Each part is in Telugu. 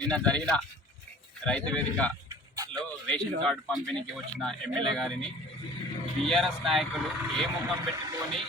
నిన్న జరిగిన రైతు వేదికలో రేషన్ కార్డు పంపిణీకి వచ్చిన ఎమ్మెల్యే గారిని బీఆర్ఎస్ నాయకులు ఏ ముఖం పెట్టుకొని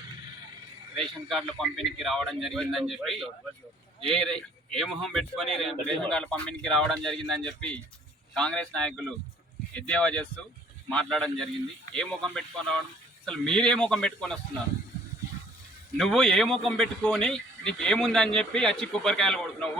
రేషన్ కార్డుల పంపిణీకి రావడం జరిగిందని చెప్పి ఏ ఏ ముఖం పెట్టుకొని రేషన్ కార్డుల పంపిణీకి రావడం జరిగిందని చెప్పి కాంగ్రెస్ నాయకులు ఎద్దేవా చేస్తూ మాట్లాడడం జరిగింది. ఏ ముఖం పెట్టుకొని రావడం అసలు మీరు ముఖం పెట్టుకొని వస్తున్నారు. నువ్వు ఏ ముఖం పెట్టుకొని నీకు ఏముందని చెప్పి వచ్చి కొబ్బరికాయలు కొడుతున్నావు.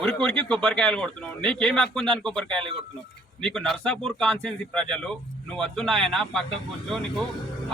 ఊరికి ఊరికి కొబ్బరికాయలు కొడుతున్నావు. నీకేం హక్కు ఉందని కొబ్బరికాయలు కొడుతున్నావు. నీకు నర్సాపూర్ కాన్స్టిట్యున్సీ ప్రజలు నువ్వు వద్దు నాయన పక్క కూర్చో నీకు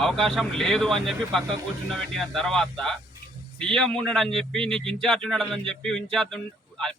అవకాశం లేదు అని చెప్పి పక్క కూర్చున్నబెట్టిన తర్వాత సీఎం ఉండడని చెప్పి నీకు ఇన్ఛార్జ్ ఉండడం అని చెప్పి ఇన్ఛార్జ్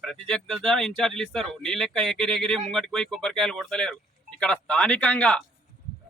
ప్రతి దగ్గర ఇన్ఛార్జీలు ఇస్తారు. నీ లెక్క ఎగిరి ఎగిరి ముంగటికి పోయి కొబ్బరికాయలు కొడతలేరు. ఇక్కడ స్థానికంగా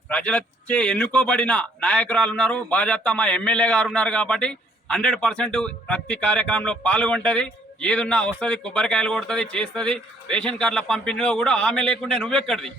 ప్రజలచే ఎన్నుకోబడిన నాయకురాలు ఉన్నారు. భాజపా మా ఎమ్మెల్యే గారు ఉన్నారు కాబట్టి హండ్రెడ్ పర్సెంట్ ప్రతి కార్యక్రమంలో పాల్గొంటుంది. ఏదున్నా వస్తుంది కొబ్బరికాయలు కొడుతుంది చేస్తుంది రేషన్ కార్డుల పంపిణీలో కూడా ఆమె లేకుంటే నువ్వెక్కడిది?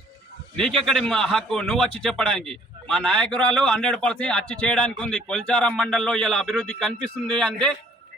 నీకెక్కడి మా హక్కు? నువ్వు వచ్చి చెప్పడానికి. మా నాయకురాలు హండ్రెడ్ పర్సెంట్ వచ్చి చేయడానికి ఉంది. కొల్చారం మండలంలో ఇలా అభివృద్ధి కనిపిస్తుంది అంటే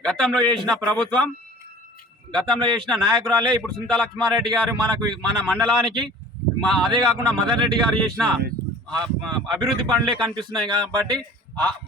గతంలో చేసిన ప్రభుత్వం గతంలో చేసిన నాయకురాలే. ఇప్పుడు సుంతా లక్ష్మారెడ్డి గారు మనకు మన మండలానికి మా అదే కాకుండా మదన్ రెడ్డి గారు చేసిన అభివృద్ధి పనులే కనిపిస్తున్నాయి కాబట్టి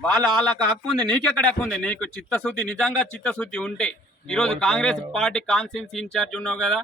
వాళ్ళ వాళ్ళకి హక్కు ఉంది నీకెక్కడ హక్కు ఉంది? నీకు చిత్తశుద్ధి నిజంగా చిత్తశుద్ధి ఉంటే. ఈరోజు కాంగ్రెస్ పార్టీ కాన్స్టిట్యూన్సీ ఇన్ఛార్జ్ ఉన్నావు కదా?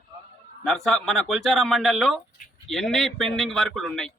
నర్సా మన కొల్చారం మండల్లో ఎన్ని పెండింగ్ వర్కులు ఉన్నాయి?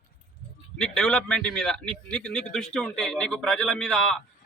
నీకు డెవలప్మెంట్ మీద నీకు నీకు నీకు దృష్టి ఉంటే నీకు ప్రజల మీద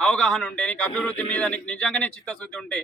అవగాహన ఉంటే నీకు అభివృద్ధి మీద నీకు నిజంగానే చిత్తశుద్ధి ఉంటే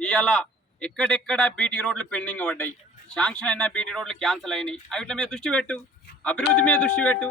ఇవాళ ఎక్కడెక్కడ బీటీ రోడ్లు పెండింగ్ పడ్డాయి? శాంక్షన్ అయిన బీటీ రోడ్లు క్యాన్సిల్ అయినాయి. అవిట్ల మీద దృష్టి పెట్టు. అభివృద్ధి మీద దృష్టి పెట్టు.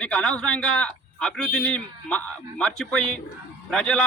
నీకు అనవసరంగా అభివృద్ధిని మ- మర్చిపోయి ప్రజల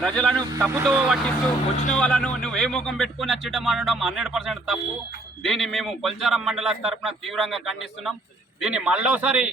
ప్రజలను తప్పుతో పట్టిస్తూ వచ్చిన వాళ్ళను నువ్వు ఏ ముఖం పెట్టుకొని వచ్చడం అనడం హండ్రెడ్ పర్సెంట్ తప్పు. దీన్ని మేము కొల్చారం మండల తరఫున తీవ్రంగా ఖండిస్తున్నాం. దీన్ని మళ్ళోసారి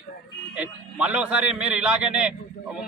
మళ్ళోసారి మీరు ఇలాగనే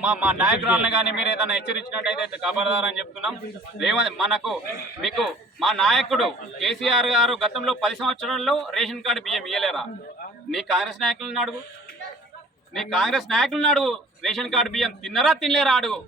మా మా నాయకురాలను కానీ మీరు ఏదైనా హెచ్చరించినట్టయితే ఖబర్దార్ అని చెప్తున్నాం. రేవంత్ మనకు మీకు మా నాయకుడు కేసీఆర్ గారు గతంలో పది సంవత్సరాల్లో రేషన్ కార్డు బియ్యం ఇయ్యలేరా? నీ కాంగ్రెస్ నాయకులను అడుగు. నీ కాంగ్రెస్ నాయకులను అడుగు రేషన్ కార్డు బియ్యం తిన్నరా తినలేరా అడుగు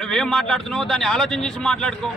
నువ్వేం మాట్లాడుతున్నావు దాన్ని ఆలోచన చేసి మాట్లాడుకో.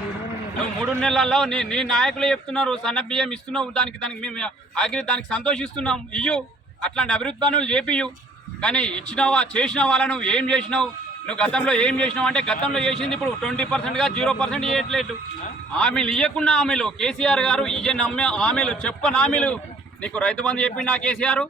నువ్వు మూడు నెలల్లో నీ నీ నాయకులు చెప్తున్నారు సన్న బియ్యం ఇస్తున్నావు దానికి దానికి మేము ఆగిరి దానికి సంతోషిస్తున్నాం. ఇయ్యు. అట్లాంటి అభివృద్ధి పనులు చేపియు కానీ ఇచ్చినావా చేసిన వాళ్ళ నువ్వు ఏం చేసినావు? నువ్వు గతంలో ఏం చేసినావు అంటే గతంలో చేసింది ఇప్పుడు ట్వంటీ పర్సెంట్గా జీరో పర్సెంట్ చేయట్లేదు హామీలు ఇవ్వకున్న హామీలు. కేసీఆర్ గారు ఇయ్యని నమ్మే హామీలు చెప్పని హామీలు. నీకు రైతు బంధు చెప్పిండా కేసీఆర్?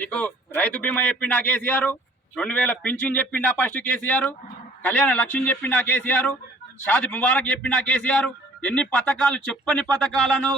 నీకు రైతు బీమా చెప్పిండా కేసీఆర్. రెండు వేల పింఛన్ చెప్పిండా ఫస్ట్ కేసీఆర్. కళ్యాణ లక్ష్యం చెప్పిండా కేసీఆర్. షాది ముబారక్ చెప్పిండా కేసీఆర్. ఎన్ని పథకాలు చెప్పని పథకాలను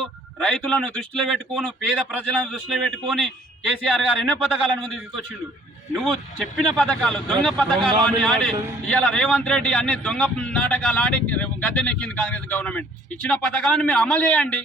రైతులను దృష్టిలో పెట్టుకొని పేద ప్రజలను దృష్టిలో పెట్టుకొని కేసీఆర్ గారు ఎన్నో పథకాలను ముందు తీసుకొచ్చిండు. నువ్వు చెప్పిన పథకాలు దొంగ పథకాలు అన్ని ఆడి ఇవాళ రేవంత్ రెడ్డి అన్ని దొంగ నాటకాలు ఆడి గద్దెనెక్కింది కాంగ్రెస్ గవర్నమెంట్. ఇచ్చిన పథకాలను మీరు అమలు చేయండి.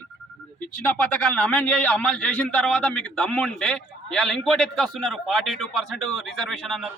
ఇచ్చిన పథకాలను అమెండ్ చేయి అమలు చేసిన తర్వాత మీకు దమ్ముంటే ఇవాళ ఇంకోటి ఎత్తుకొస్తున్నారు. ఫార్టీ టూ పర్సెంట్ రిజర్వేషన్ అన్నారు.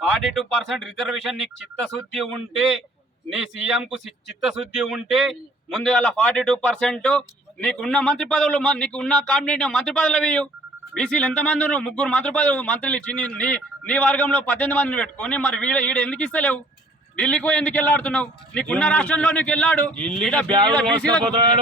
ఫార్టీ టూ పర్సెంట్ రిజర్వేషన్ నీకు చిత్తశుద్ధి ఉంటే నీ సీఎంకు చిత్తశుద్ధి ఉంటే ముందు ఇవాళ ఫార్టీ టూ పర్సెంట్ నీకున్న మంత్రి పదవులు మ- నీకు ఉన్న కేబినెట్ మంత్రి పదవులు వేయు. బీసీలు ఎంతమంది ఉన్నారు? ముగ్గురు మంత్రి పదవులు మంత్రులు ఇచ్చి నీ- నీ వర్గంలో పద్దెనిమిది మందిని పెట్టుకొని మరి వీడ వీడు ఎందుకు ఇస్తలేవు? ఢిల్లీకి పోయి ఎందుకు వెళ్ళాడుతున్నావు? నీకున్న రాష్ట్రంలో నీకు వెళ్ళాడు.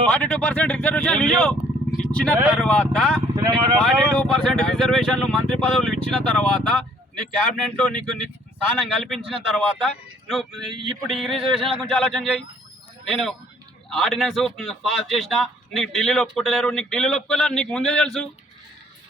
ఫార్టీ టూ పర్సెంట్ రిజర్వేషన్ ఇవ్వు ఇచ్చిన తర్వాత ఫార్టీ టూ పర్సెంట్ రిజర్వేషన్లు మంత్రి పదవులు ఇచ్చిన తర్వాత నీ క్యాబినెట్లో నీకు నీకు స్థానం కల్పించిన తర్వాత నువ్వు ఇప్పుడు ఈ రిజర్వేషన్ల గురించి ఆలోచన చేయి. నేను ఆర్డినెన్స్ పాస్ చేసిన నీకు ఢిల్లీలో ఒప్పుకుంటలేరు. నీకు ఢిల్లీలో ఒప్పుకోలేరు నీకు ముందే తెలుసు.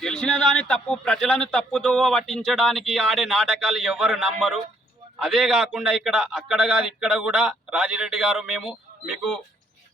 తెలిసిన దాని తప్పు ప్రజలను తప్పుతో పట్టించడానికి ఆడే నాటకాలు ఎవరు నమ్మరు? అదే కాకుండా ఇక్కడ అక్కడ కాదు ఇక్కడ కూడా రాజిరెడ్డి గారు మేము మీకు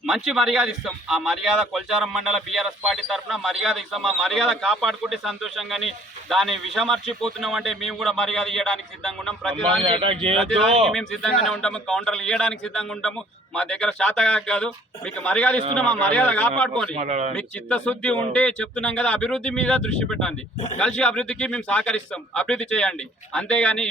మంచి మర్యాద ఇస్తాం. ఆ మర్యాద కొల్చారం మండల బీఆర్ఎస్ పార్టీ తరఫున మర్యాద ఇస్తాం. ఆ మర్యాద కాపాడుకుంటే సంతోషం కానీ దాన్ని విషమర్చిపోతున్నాం అంటే మేము కూడా మర్యాద ఇవ్వడానికి సిద్ధంగా ఉన్నాం. ప్రతిదానికి మేము సిద్ధంగానే ఉంటాము. కౌంటర్లు ఇవ్వడానికి సిద్ధంగా ఉంటాము. మా దగ్గర శాతగా కాదు. మీకు మర్యాద ఇస్తున్నాం. ఆ మర్యాద కాపాడుకోండి మీకు చిత్తశుద్ధి ఉంటే చెప్తున్నాం కదా. అభివృద్ధి మీద దృష్టి పెట్టండి. కలిసి అభివృద్ధికి మేము సహకరిస్తాం. అభివృద్ధి చేయండి. అంతేగాని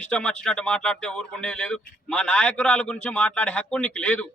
ఇష్టం వచ్చినట్టు మాట్లాడితే ఊరుకునేది లేదు. మా నాయకురాల గురించి మాట్లాడే హక్కు నీకు లేదు.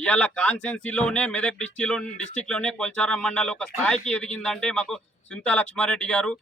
ఇవాళ కాన్సెన్సీలోనే మెదక్ డిస్టిక్లో డిస్టిక్లోనే కొల్చారం మండలం ఒక స్థాయికి ఎదిగిందంటే మాకు సునీతా లక్ష్మారెడ్డి గారు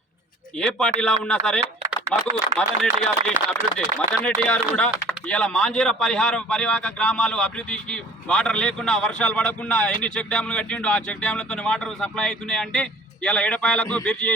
ఏ పార్టీలా ఉన్నా సరే మాకు మదన్ రెడ్డి గారు చేసిన అభివృద్ధి. మదన్ రెడ్డి గారు కూడా ఇలా మాంజీర పరిహారం పరివాహక గ్రామాలు అభివృద్ధికి వాటర్ లేకుండా వర్షాలు పడకుండా ఎన్ని చెక్ డ్యాములు కట్టిండో ఆ చెక్ డ్యాములతో వాటర్ సప్లై అవుతున్నాయి అంటే ఇలా ఎడపాయలకు బిర్జి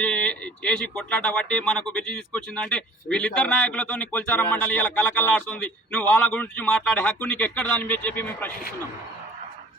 చేసి కొట్లాట పట్టి మనకు బిర్జి తీసుకొచ్చిందంటే వీళ్ళిద్దరు నాయకులతో కొల్చారం మండలి ఇలా కలకల్లాడుతుంది నువ్వు వాళ్ళ గురించి మాట్లాడే హక్కు నీకు ఎక్కడ దాని మీద చెప్పి మేము ప్రశ్నిస్తున్నాం.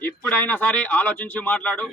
ఇప్పుడైనా సరే ఆలోచించి మాట్లాడు.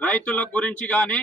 రైతుల గురించి కానీ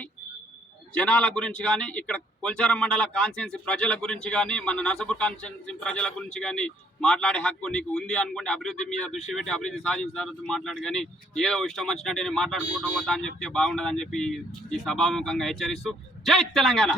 జనాల గురించి కానీ ఇక్కడ కొల్చారం మండల కాన్స్టిట్యున్సీ ప్రజల గురించి కానీ మన నర్సపూర్ కాన్స్టిట్యున్సీ ప్రజల గురించి కానీ మాట్లాడే హక్కు నీకు ఉంది అనుకుంటే అభివృద్ధి మీద దృష్టి పెట్టి అభివృద్ధి సాధించిన తర్వాత మాట్లాడు కానీ ఏదో ఇష్టం వచ్చినట్టు నేను మాట్లాడుకుంటూ పోతా అని చెప్తే బాగుండదని చెప్పి ఈ సభాముఖంగా హెచ్చరిస్తూ జై తెలంగాణ!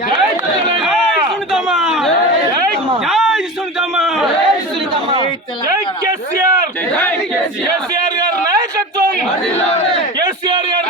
కేసీఆర్ గారి